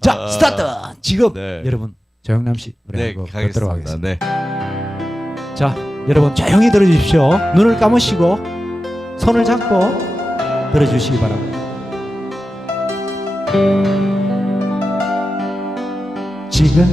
자 스타트. 지금 네. 여러분 조영남 씨 네, 노래하고 듣도록 가겠습니다. 하겠습니다. 네. 자 여러분 조용히 들어주십시오. 눈을 감으시고 손을 잡고 들어주시기 바랍니다. 지금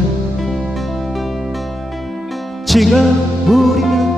지금 우리는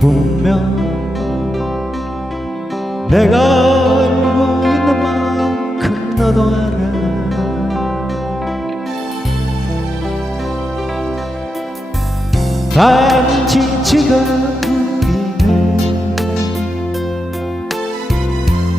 분명 내가 알고 있는 만큼 너도 알아. 단지 지금 우리는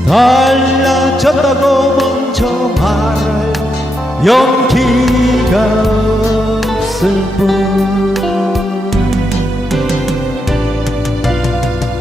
달라졌다고 먼저 말할 용기가 없을 뿐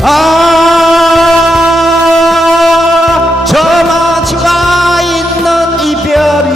아, 저마치가 있는 이별이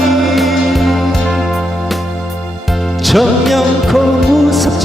정연코 무섭지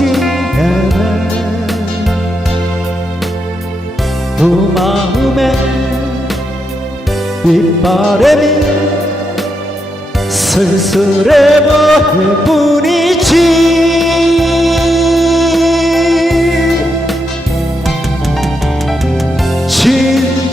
않아. 두 마음에 빗바람이 쓸쓸해 보일 뿐이지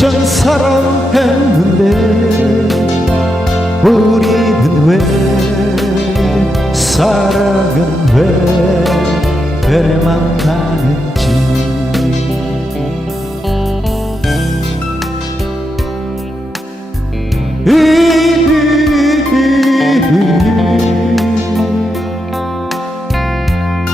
진정 사랑했는데 우리는 왜 사랑은 왜 배만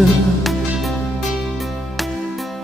지금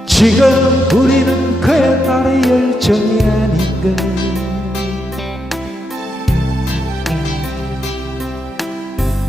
지금 우리는 그날의 열정이 아닌가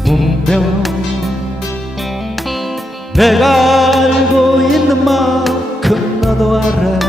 분명 내가 알고 있는 만큼 너도 알아.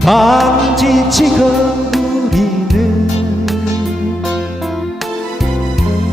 단지 지금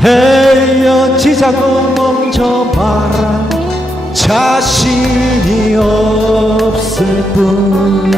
헤어지자고 말한 자신이 없을 뿐.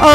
아,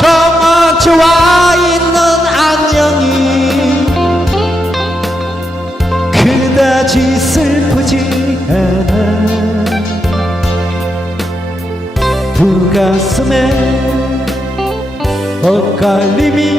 저마저 와 있는 안녕이 그다지 슬프지 않아. 두 가슴에 엇갈림이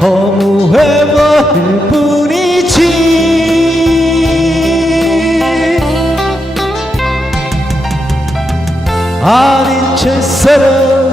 허무해버릴 뿐이지. 아닌 채 서로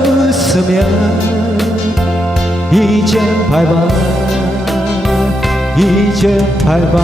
웃으며 이제 밟아 이제 밟아.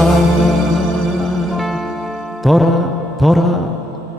돌아 돌아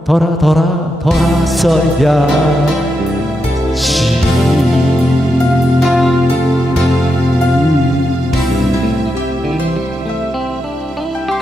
돌아 돌아 돌아서야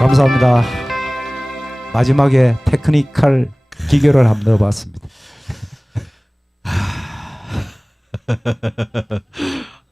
감사합니다. 마지막에 테크니컬 기교를 한번 넣어봤습니다.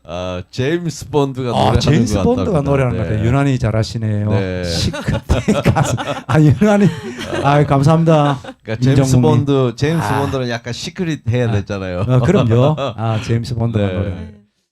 아 제임스 본드가 아, 노래하는 제임스 것 본드가. 노래하는 것 네. 같아요. 유난히 잘하시네요. 네. 시크릿 가수. 아 유난히. 아 감사합니다. 그러니까 제임스. 본드 제임스 아. 본드는 약간 시크릿 해야 아. 되잖아요. 어, 그럼요. 아 제임스 본드가 네. 노래. 네.